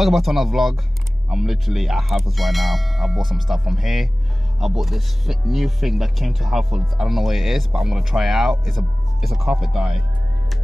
welcome back to another vlog. I'm literally at Halfords right now. I bought some stuff from here. I bought this new thing that came to Halfords i don't know what it is but i'm gonna try it out. It's a it's a carpet dye.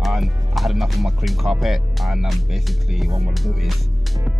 And i had enough of my cream carpet. And um, basically what i'm gonna do is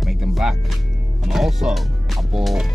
make them black. And also i bought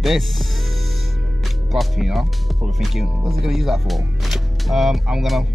this glass cleaner. Probably thinking what's it gonna use that for? Um, i'm gonna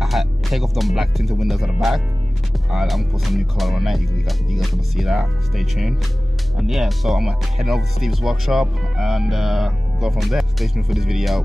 I take off them black tinted windows at the back and I'm gonna put some new color on that. You, guys, you guys gonna see that. Stay tuned. And yeah, so I'm heading over to Steve's workshop and uh, go from there. Stay tuned for this video.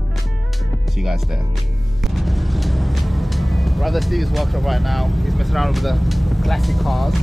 See you guys there. Right at Steve's workshop right now. He's messing around with the classic cars.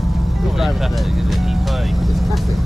Who's driving classic, today? is it? E30. It's classic.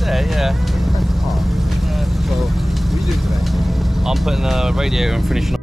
Yeah, yeah. classic car. Yeah. So, what are you doing today? I'm putting a radiator and finishing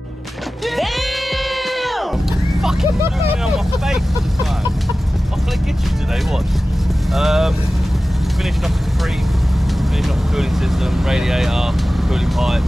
system, radiator, cooling pipes,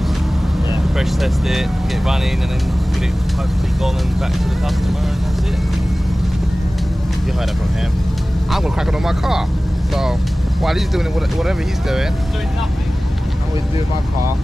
yeah. pressure test it, get running and then get it hopefully gone and back to the customer and that's it. You heard it from him. I'm gonna crack it on my car. So while he's doing it, whatever he's doing. Doing nothing. I'm always doing my car.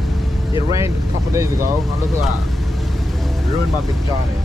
It rained a couple days ago and look at that. Ruined my big Johnny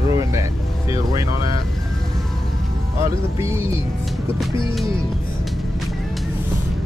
ruined it. See the rain on it? Oh, look at the beans. Look at the beans.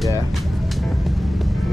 Yeah.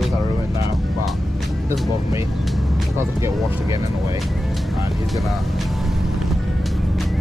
Those are ruined now, but it doesn't bother me. Because will get washed again in a way. And he's gonna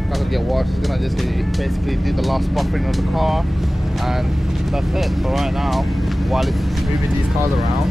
because it'll get washed, he's gonna just basically do the last buffering of the car and that's it. So right now, while it's moving these cars around,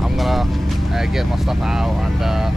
I'm gonna uh, get my stuff out and uh,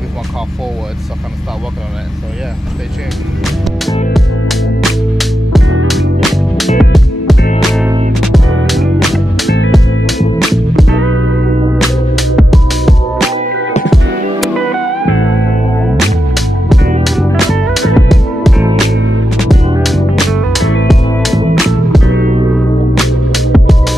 move my car forward so I can start working on it. So yeah, stay tuned.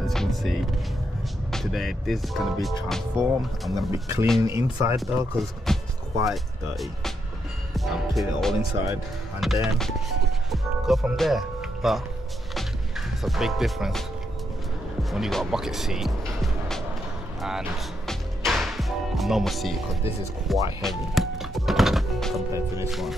As you can see today this is going to be transformed. I'm going to be cleaning inside though because it's quite dirty. I'm cleaning all inside and then go from there. But it's a big difference when you got a bucket seat and a normal seat because this is quite heavy compared to this one.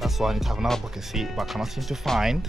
That's why I need to have another bucket seat, but I cannot seem to find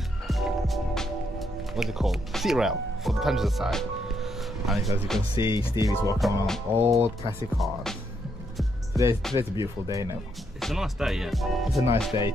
what's it called? Seat rail for the passenger side. And as you can see, Steve is walking around all classic cars. Today's, today's a beautiful day now. It's a nice day, yeah. It's a nice day.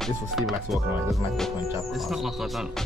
This is what Steve likes walking around. He doesn't like walking around Jap It's not like I don't.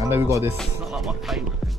And then we got this. It's not like my favourite thing.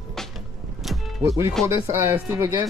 What do you call this, uh, Steve, again?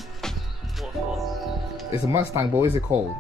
What, what? It's a Mustang, but what is it called?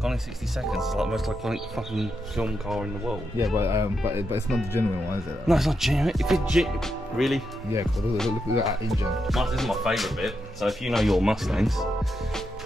Gone in 60 seconds. It's like the most iconic fucking film car in the world. Yeah, but um, but but it's not the genuine one, is it? No, it's not genuine. If it's gen- really, Yeah, cool. Look, look, look at that engine. This is my favourite bit. So if you know your Mustangs,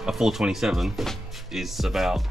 a 427 is about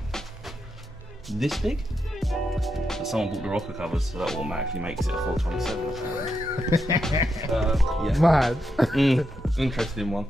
this big. But someone bought the rocker covers, so that automatically makes it a 427. uh, yeah. Mad. Mm, interesting one.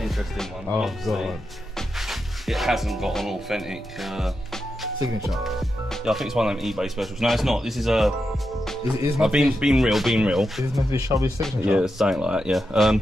Interesting one. Oh Obviously, god. It hasn't got an authentic. Uh, Signature. yeah, I think it's one of them eBay specials. No, it's not. This is a. Is, is Uh, not being being real, being real. Is this meant to be Shelby's signature? Yeah, it's something like that. Yeah. Um,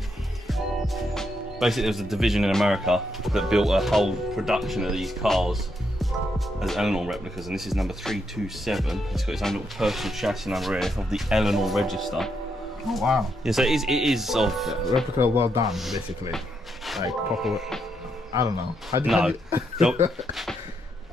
basically, there was a division in America that built a whole production of these cars as Eleanor replicas, and this is number three two seven. It's got its own little personal chassis number here of the Eleanor Register. Oh wow. Yeah, so it is, it is of Replica well done, basically. Like proper. I don't know. How do no. how do- don't-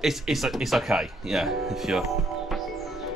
it's it's it's okay. Yeah, if you're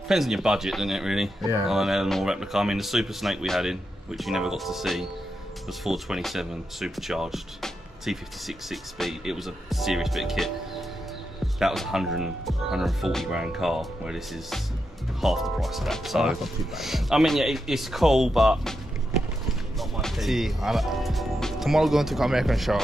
depends on your budget, doesn't it? Really. Yeah. On an Eleanor replica. I mean, the Super Snake we had in, which you never got to see, was 427 supercharged, T56 six speed. It was a serious bit of kit. That was a 100, 140 grand car, where this is half the price of that. So, oh, That's not too bad, then. I mean, yeah, it, it's cool, but not my thing. See, I, tomorrow going to American show,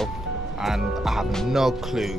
and I have no clue,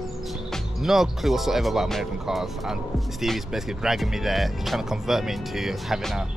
no clue whatsoever about American cars. And Stevie's basically dragging me there, he's trying to convert me into having a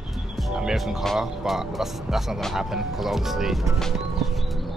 American car, but that's that's not gonna happen because obviously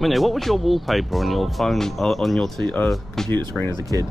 Minnie, what was your wallpaper on your phone, uh, on your t- uh, computer screen as a kid?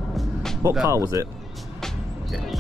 What That- car was it?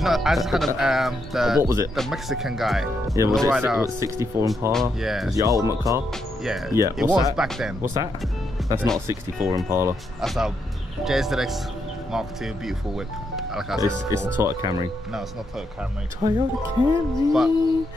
No, I just had a, um the What was it? the Mexican guy. Yeah, was it, Lowrider. si- was it 64 Impala? Yeah. Was it your ultimate car? yeah, Yeah. it was that? back then. What's that? That's not a 64 Impala. That's a JZX Mark II, beautiful whip. Like I said It's, it's a before. Toyota Camry. no, it's not Toyota Camry. Toyota Camry.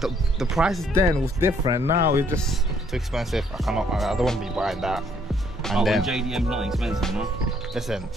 the, the prices then was different. Now it's just too expensive. I cannot. I, I don't want to be buying that. And oh, then and JDM's not expensive, no? listen,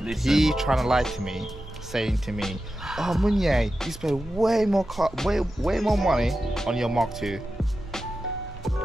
Listen. he trying to lie to me, saying to me, "Oh, Munier, you spend way more car, way way more money on your Mark II.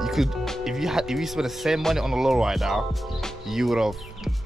You could, if you had, if you spent the same money on a lowrider, you would have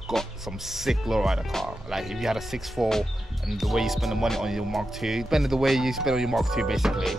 got some sick lowrider car. Like if you had a 6.4 and the way you spend the money on your Mark II, spend the way you spend on your Mark II, basically,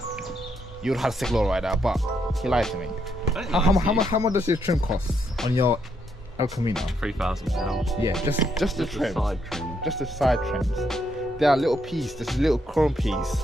you would have had a sick lowrider. But he lied to me. How, how, how, much- how much does your trim cost on your El Camino? £3,000. Yeah, just just the Just a trim, side trim. just the side trims. Are little piece, this little chrome piece.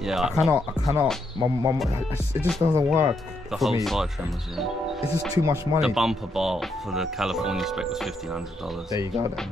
Yeah, I cannot, I cannot. My, my, my- it just doesn't work the for whole me. side trim was, yeah. It's just too much money. The bumper bar for the California spec was $1,500. There you go then.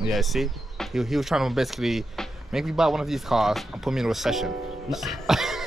Yeah, see, he, he was trying to basically make me buy one of these cars and put me in a recession.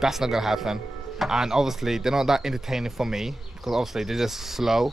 That's not gonna happen. And obviously, they're not that entertaining for me because obviously they're just slow.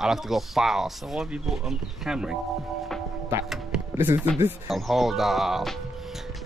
I like to go fast. So why have you bought a Camry? Back. Listen to this. Hold up.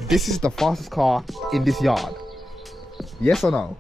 This is the fastest car in this yard. Yes or no?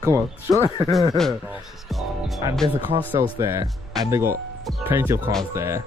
Come on, sure. Fastest car and there's a car sales there, and they got plenty of cars there.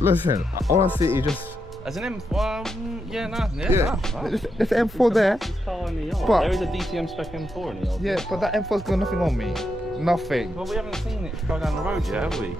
Listen, all I see is just As an M, mm, yeah, no, yeah, yeah. There's, there's an M4 there. Car in the yard. But- there is a DTM spec M4 in the yard. Yeah, but that M4's got nothing on me. Nothing. Well, we haven't seen it go down the road yet, have we?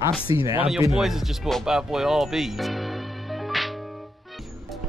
I've seen it. One I've of your boys there. has just bought a bad boy RB.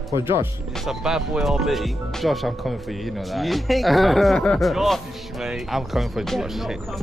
For Josh, It's a bad boy RB. Josh, I'm coming for you. You know that. You coming Josh, mate. I'm coming for Josh.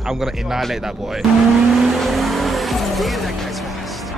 I'm gonna annihilate that boy. Damn, that guy's fast.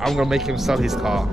I'm gonna make him sell his car.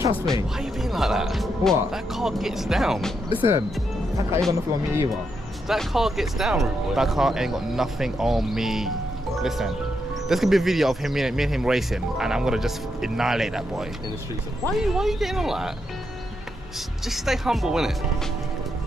Trust me. Why are you being like that? What? That car gets down. Listen, that car ain't got nothing on me either. That car gets down, rude boy. That car ain't got nothing on me. Listen, this gonna be a video of him, me and, him racing, and I'm gonna just annihilate that boy. in the streets. Why are you, why are you getting on like that? Just stay humble, innit?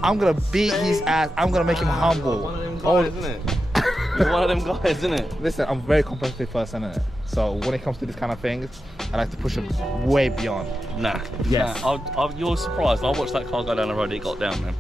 I'm gonna beat his ass. I'm gonna make him Ah, You're humble. One of them Oh, guys, innit? You're one of them guys, innit? listen, I'm a very competitive person, innit? So when it comes to this kind of things, I like to push him way beyond. Nah. Yes. Nah, I, I, you're surprised. I watched that car go down the road. It got down, man.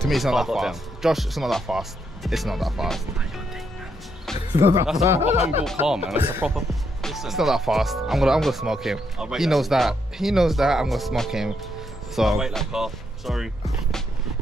To me, it's not Car that got fast. Josh, it's not that fast. It's not that fast. You're a dick, man. It's not that That's a fast. proper home built car, man. That's a proper. It's not that fast. I'm gonna, I'm gonna smoke him. I'll He that knows car. that. He knows that. I'm gonna smoke him. So. I'll So rate that car. Sorry.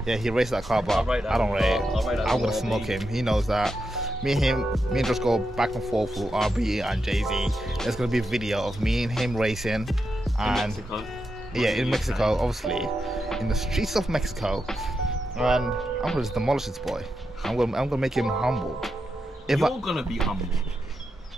yeah, he raced that car, but I'll rate that I don't car. rate it. I'll rate that I'm gonna car. smoke him. He knows that. Me and him, me and Josh go back and forth with RB and JZ. There's gonna be a video of me and him racing, and Mexico. yeah, in Mexico, obviously, in the streets of Mexico, and I'm gonna just demolish this boy. I'm gonna, I'm gonna make him humble. If You're I, gonna be humble.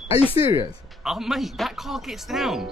are you serious? Oh mate, that car gets down.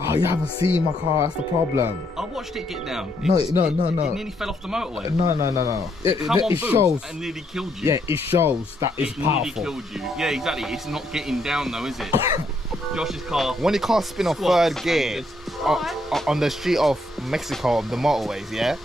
Oh, you haven't seen my car. That's the problem. I watched it get down. No, It's- no, it- no, no. It nearly fell off the motorway. No, no, no, no. It, it, on, it boost shows. and nearly killed you. Yeah, it shows that it's it nearly powerful. killed you. Yeah, exactly. It's not getting down though, is it? Josh's car. When the car spin on third gear just- on, on the street of Mexico, the motorways, yeah.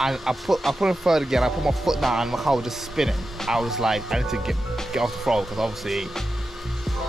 And I put I put in third gear, and I put my foot down, and my car was just spinning. I was like, I need to get get off the road because obviously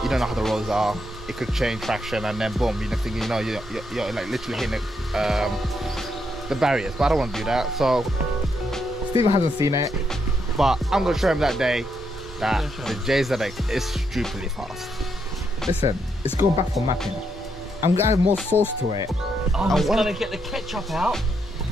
you don't know how the roads are. It could change traction, and then boom, you next thing you know, you're, you're, you're like literally hitting the, um, the barriers. But I don't want to do that. So Stephen hasn't seen it, but I'm gonna show him that day that the JZX is stupidly fast. Listen, it's going back for mapping. I'm gonna add more sauce to it. Oh, I he's wanna- gonna get the ketchup out.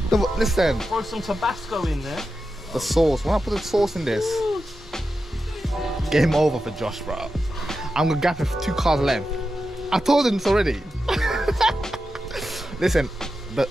The, listen, Throw some Tabasco in there. the sauce. Why not put the sauce in this, game over for Josh, bro. I'm gonna gap him for two cars length. I told him this already. listen, but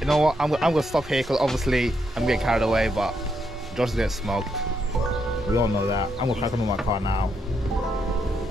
you know what? I'm, I'm gonna stop here because obviously I'm getting carried away. But Josh is getting smoked. We all know that. I'm gonna crack on in my car now,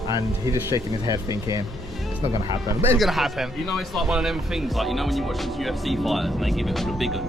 and he's just shaking his head, thinking it's not gonna happen. But it's gonna happen. You know, it's like one of them things, like, you know, when you watch these UFC fighters and they give it for the big one.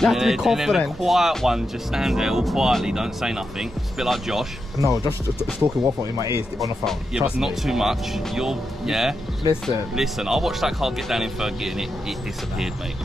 You have to be And confident. the quiet one just stand there all quietly, don't say nothing. It's a bit like Josh. No, Josh is talking waffle in my ears on the phone. Yeah, Trust but not me. too much. You're, yeah. Listen, Listen, I watched that car get down in third gear and it, it disappeared, mate.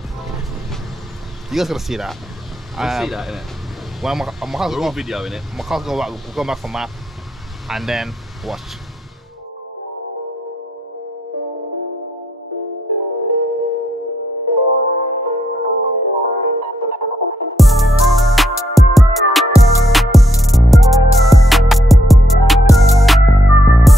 you guys gonna see that. I Um, see that, innit? When my, my car's We're all videoing it. my car's go back, go back for map, and then watch.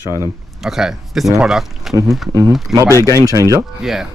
Showing them. Okay, this is Yeah. the product. Mm-hmm, mm-hmm. Might be a game changer. Yeah,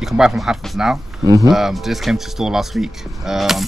you can buy it from Halfords now. Mm-hmm. Um, just came to store last week. Um,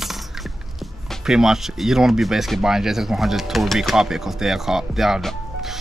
pretty much, you don't want to be basically buying JZX 100 Tourer V carpet because they are car- they are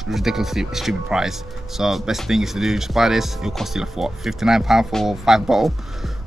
ridiculously stupid price. So best thing is to do just buy this. It'll cost you like what 59 pound for five bottle,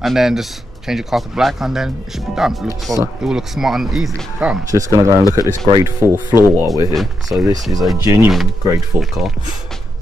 and then just change the car to black, and then it should be done. So, it will look smart and easy. Done. Just gonna go and look at this grade four floor while we're here. So this is a genuine grade four car.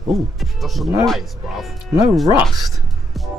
Ooh, No. nice, bruv. no rust.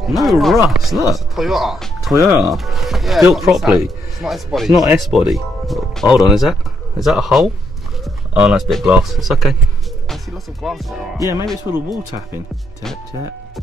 No rust. Look, Toyota. Toyota. Yeah, Built properly. It's not S-body. It's not S body. Hold on, is that is that a hole? Oh, that's a bit of glass. It's okay. I see lots of glass there. Yeah, maybe it's with a wall tapping. Tap tap.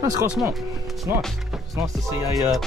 That's quite smart. It's nice. It's nice to see a uh,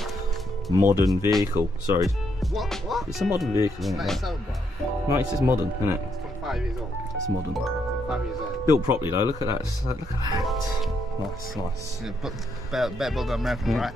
modern vehicle. Sorry, What? What? it's a modern vehicle, isn't it? 97, bro. No, it's just modern, isn't it? It's 25 years old. It's modern. 25 years old. Built properly though. Look at that. Look at that. Nice, nice. Yeah, but better, better build than American, right?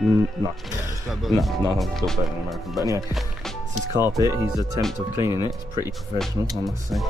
Mm, no, Yeah, it's better build no, no, built better than American. But anyway, this is carpet. His attempt of cleaning it. It's pretty professional, I must say.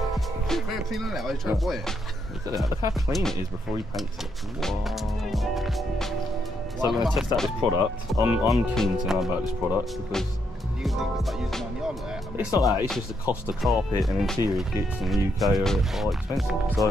Very clean, isn't it? Why are you trying to boy it? Look at that. Look how clean it is before he paints it. Whoa. So we're going to test out this product. I'm, I'm keen to know about this product because You think they start using it on your It's not that. It's just the cost of carpet and interior kits in the UK are, are expensive. So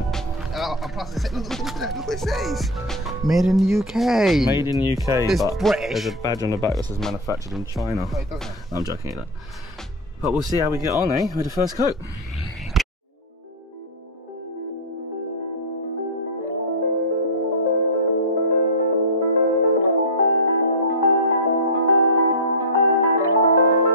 Uh, and plus, it look, look, look, at that, look what it says. Made in the UK. made in the UK, It's but British. there's a badge on the back that says manufactured in China. No, it doesn't. No, I'm joking. It don't. But we'll see how we get on, eh, with the first coat.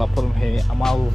So I put them here. I'm out.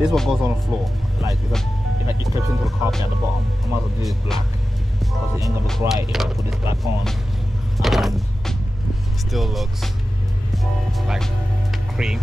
This is what goes on the floor. Like if, I, if I- it clips into the carpet at the bottom, I might as well do this black because it ain't gonna look right if I put this black on. And it still looks like cream.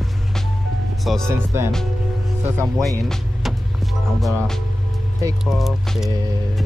So since then, since I'm waiting, I'm gonna take off this.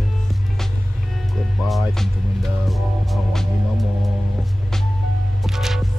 Goodbye, tint the window. I don't want you no more.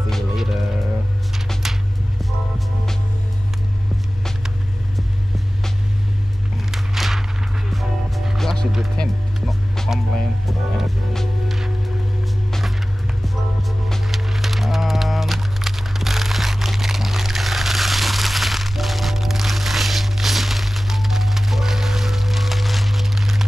See you later. A good tint. Not crumbling. Um,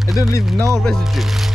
it didn't leave no residue.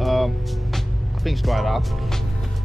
Um, I think it's dried out.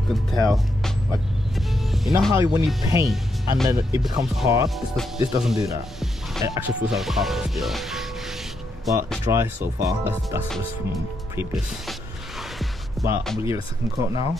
Good to tell. Like, you know how when you paint and then it becomes hard? This, this doesn't do that. It actually feels like a carpet still but it's dry so far. That's that's just from previous. But I'm gonna give it a second coat now.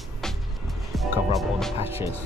Cover up all the patches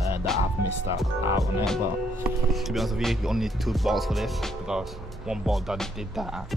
uh, that I've missed out, out on it. But to be honest with you, you only need two balls for this because one ball that did that,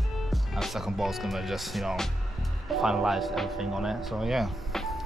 and second ball is gonna just you know finalize everything on it. So yeah,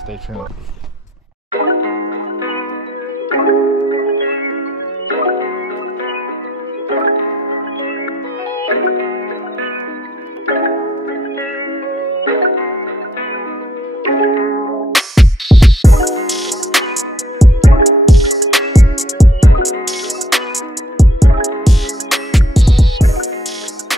stay tuned.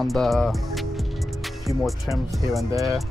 Done the uh, few more trims here and there,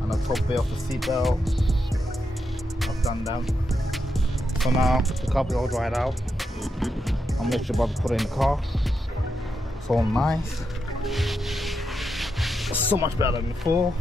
and the top bit of the seat belt. I've done them. So now the carpet's all dried out. I'm literally about to put it in the car. It's all nice. So much better than before.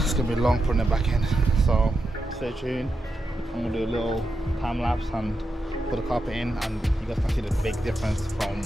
It's gonna be long putting it back in. So stay tuned. I'm gonna do a little time lapse and put the carpet in and you guys can see the big difference from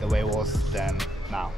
the way it was then now.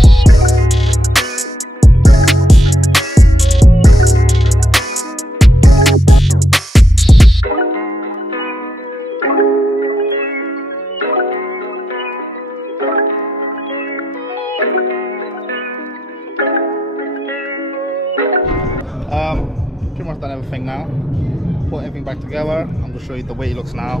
I'm show you the way it looks now.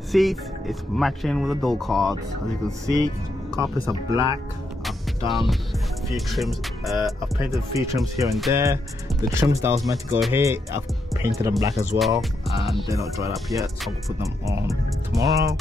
Seats, it's matching with the door cards. As you can see, carpets are black. I've done a few trims. Uh, I've painted a few trims here and there. The trims that was meant to go here, I've painted them black as well, and they're not dried up yet, so I'll put them on tomorrow.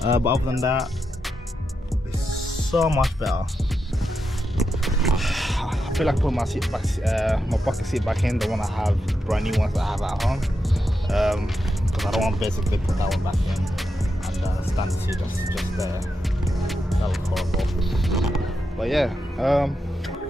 Uh, but other than that, it's so much better. I feel like putting my seat back, uh, my bucket seat back in, the one I have, brand new ones that I have at home. Um, because I don't want to basically put that one back in and uh, stand the seat just, just there. That looks horrible. But yeah, um,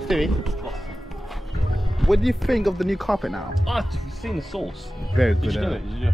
Stevie, what do you think of the new carpet now? Ah, have you seen the sauce? Very Did good. you do it? Did you?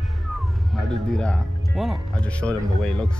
I didn't do that. Why not? I just showed them the way it looks.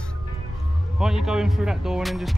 Why don't you going through that door and then just?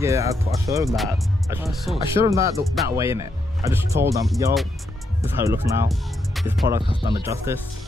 Yeah, I, I showed them that. I, Ah. I showed them that that way in it. I just told them, yo, this is how it looks now. This product has done the justice.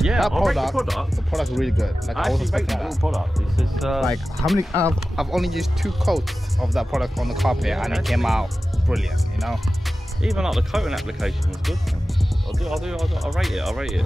Yeah, that I rate product, the product. is really good. Like I, I was actually rate expecting that that. product. It's just uh, Like how many? I've, I've only used two coats of that product on the carpet, Yeah, and it came out brilliant. You know. even like the coating application was good. I'll do. I'll do. I'll, do, I'll rate it. I'll rate it.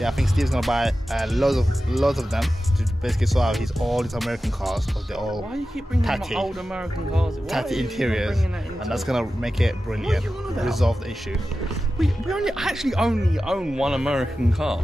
Yeah, I think Steve's gonna buy uh, loads of loads of them to basically sort out his all his American cars because they're all Why do you keep bringing Tatty. like old American cars? Why tatty interiors, that and that's gonna make it brilliant. you on about? Resolve the issue. We, we only actually only own one American car.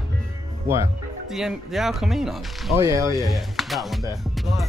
What? The um, the El Camino. Oh yeah, oh yeah, yeah. That one there. Like,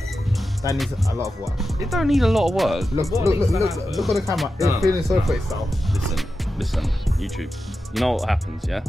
That needs a lot of work. it don't need a lot of work. Look, What look, look, look, happen- look at the camera. It's No. feeling sorry for itself. Listen, listen, YouTube. You know what happens, yeah?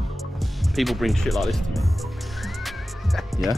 People bring shit like this to me. Yeah?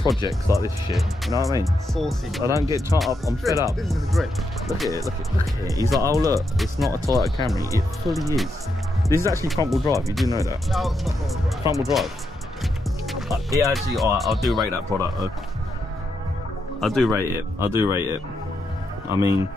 Projects like this shit. You know what I mean? Saucy. I don't get chart up. I'm fed up. This is great. Look at it, look at, it, look at it. He's like, oh look, it's not a Toyota Camry. It fully is. This is actually front wheel drive. You do know that. No, it's not going right. Front wheel drive. It actually, alright, I do rate that product. though. I do rate it. I do rate it. I mean,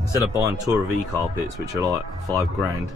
instead of buying Tour of E carpets, which are like five grand,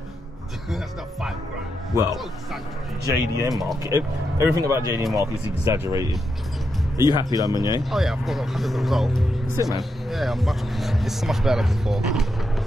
That's not five grand. Well- JDM market, everything about JDM market is exaggerated. Are you happy though, Meunier? Oh yeah, of course. I'm happy with the result. That's it, man. Yeah, I'm much. It's so much better than before.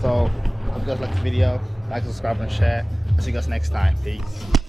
So, hope you guys like the video. Like, subscribe, and share. I'll see you guys next time. Peace.